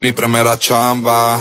Mi primera chamba.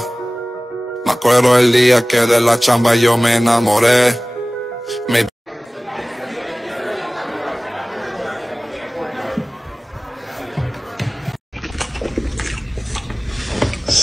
Me acuerdo el día que de la chamba yo me enamoré.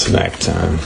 Snack time.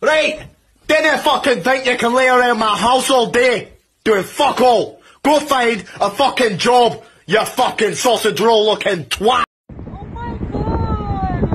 Right! Didn't fucking think you can lay around my house all day doing fuck all. Go find a fucking job, you fucking sausage roll looking twat. Oh my god!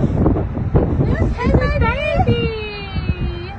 This is my baby!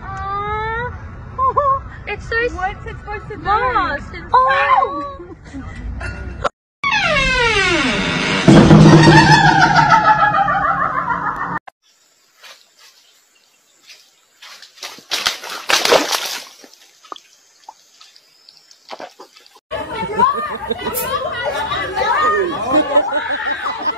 Aww. It's so What's it supposed to lost and oh!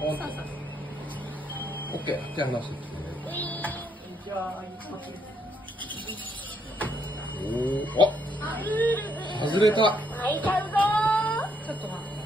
オッケー、手離してき。おお、あ、外れた。いちゃうぞちょっと待って。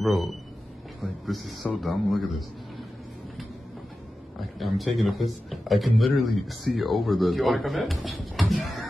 Bro, like this is so dumb. Look at this. I'm taking a piss. I can literally see over the. Do You wanna come in?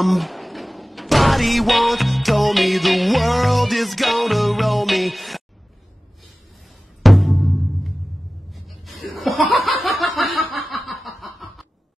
Somebody once told me the world is gonna roll me.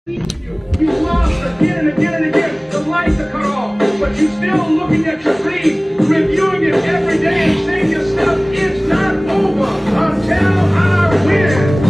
You lost again and again and again. The lights are cut off, but you're still looking at your feed, reviewing it every day and saying your stuff is not over until I win.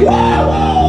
Woo!